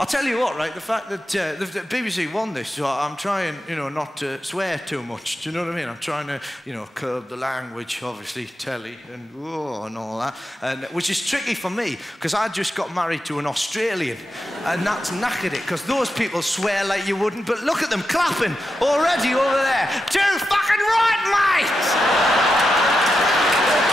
I'll tell you what, right? The fact that uh, the, the BBC won this, so I'm trying, you know, not to swear too much. Do you know what I mean? I'm trying to, you know, curb the language, obviously, telly and oh, and all that, and which is tricky for me because I just got married to an Australian, and that's knackered it because those people swear like you wouldn't. But look at them clapping already over there. Too fucking right, mate.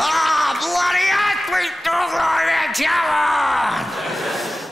Ah, bloody earthquake,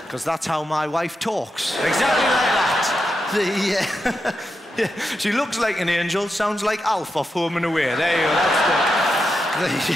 Because that's how my wife talks. Exactly like that. The, uh, yeah, she looks like an angel, sounds like Alf off Home and Away. There you go. That's the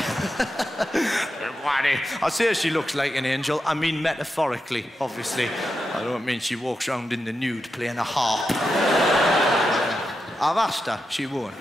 I say she looks like an angel. I mean metaphorically, obviously. I don't mean she walks around in the nude playing a harp. I've asked her, she won't.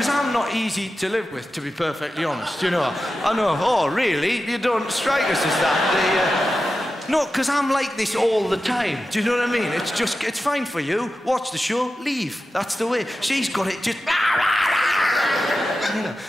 Because I'm not easy to live with, to be perfectly honest. You know, I know. Oh, really? You don't strike us as that. The. No, because I'm like this all the time. Do you know what I mean? It's just, it's fine for you. Watch the show, leave. That's the way. She's got it just.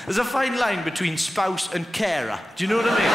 There's a fine line between spouse and carer. Do you know what I mean?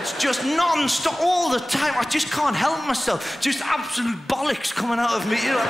It's just non-stop all the time. I just can't help myself. Just absolute bollocks coming out of me. You know,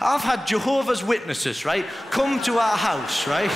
I've had Jehovah's Witnesses, right, come to our house, right?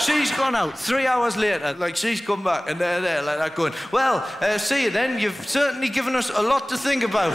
She's gone out three hours later, like she's come back, and they're there, like that, going, Well, uh, see you then. You've certainly given us a lot to think about.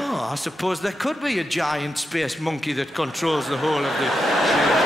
oh, I suppose there could be a giant space monkey that controls the whole of the.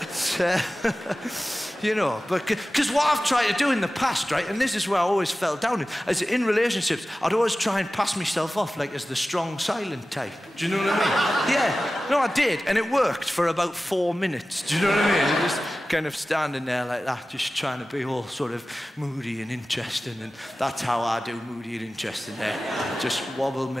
That's. Uh, you know, but because what I've tried to do in the past, right, and this is where I always fell down, as in relationships, I'd always try and pass myself off like as the strong, silent type. Do you know what I mean? yeah, no, I did, and it worked for about four minutes. Do you know what I mean? Just kind of standing there like that, just trying to be all sort of moody and interesting, and that's how I do moody and interesting there. Just wobble my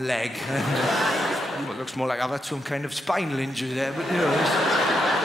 leg. And, uh, it looks more like I've had some kind of spinal injury there, but you know.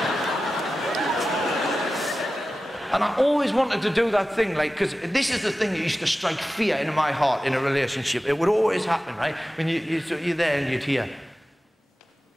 And I always wanted to do that thing, like, because this is the thing that used to strike fear into my heart in a relationship. It would always happen, right? When you, you, you're there and you'd hear,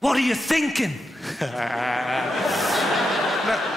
What are you thinking? now,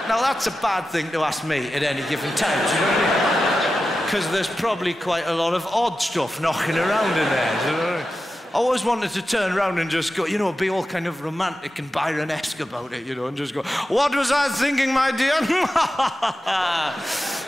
now, that's a bad thing to ask me at any given time, do you know what I mean? Because there's probably quite a lot of odd stuff knocking around in there, do you know what I mean? I always wanted to turn around and just go, you know, be all kind of romantic and Byron-esque about it, you know, and just go, what was I thinking, my dear?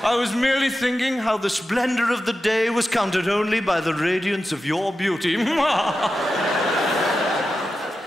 I was merely thinking how the splendor of the day was counted only by the radiance of your beauty.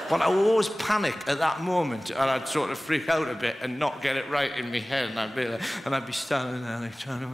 But I would always panic at that moment, and I'd sort of freak out a bit and not get it right in my head, and I'd be like, and I'd be standing there like trying to,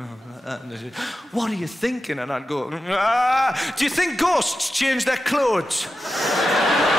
and they say, "What are you thinking?" And I'd go, ah, "Do you think ghosts change their clothes?"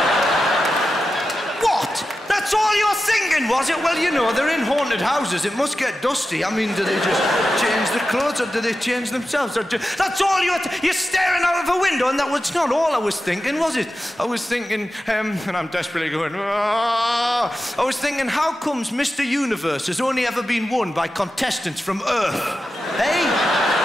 what? That's all you're thinking, was it? Well, you know, they're in haunted houses. It must get dusty. I mean, do they just change the clothes or do they change themselves? Do... That's all you're... You're staring out of a window and that was not all I was thinking, was it? I was thinking, um, and I'm desperately going, ah. I was thinking, how comes Mr. Universe has only ever been won by contestants from Earth? hey?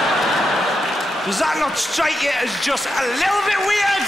Does that not strike you as just a little bit weird?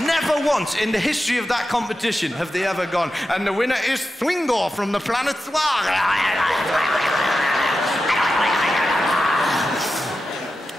Never once in the history of that competition have they ever gone, and the winner is Thwingor from the planet Thwar.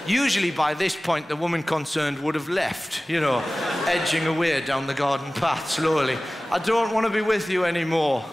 Usually by this point, the woman concerned would have left, you know, edging away down the garden path slowly. I don't want to be with you anymore.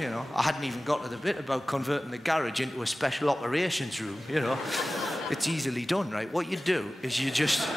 You know, I hadn't even got to the bit about converting the garage into a special operations room, you know. It's easily done, right? What you do is you just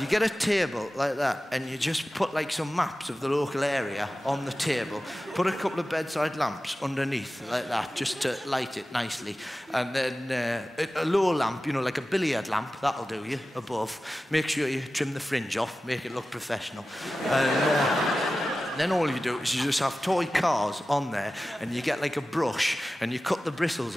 you get a table like that and you just put like some maps of the local area on the table, put a couple of bedside lamps underneath like that just to light it nicely. And then uh, a low lamp, you know, like a billiard lamp, that'll do you above. Make sure you trim the fringe off, make it look professional. And, uh, then all you do is you just have toy cars on there and you get like a brush and you cut the bristles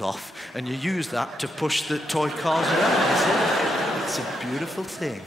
off and you use that to push the toy cars around. It's a beautiful thing.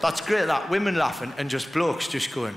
That's great, that. Women laughing and just blokes just going.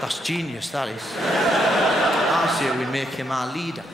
That's genius, that is. I say we make him our leader.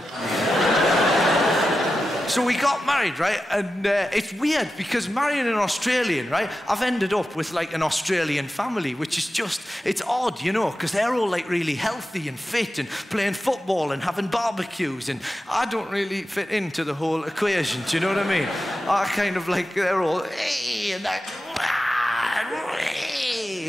So we got married, right? And uh, it's weird because marrying an Australian, right? I've ended up with like an Australian family, which is just, it's odd, you know, because they're all like really healthy and fit and playing football and having barbecues. And I don't really fit into the whole equation, do you know what I mean? I kind of like, they're all, hey, and that,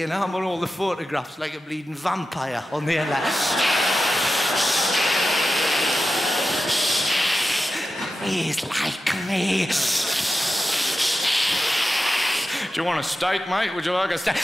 and I'm on all the photographs like a bleeding vampire on the end. Like, He's like me. Do you want a steak, mate? Would you like a steak?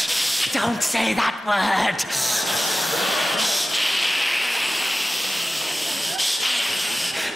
Don't say that word.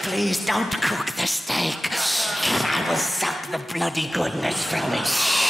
Please don't cook the steak. I will suck the bloody goodness from it.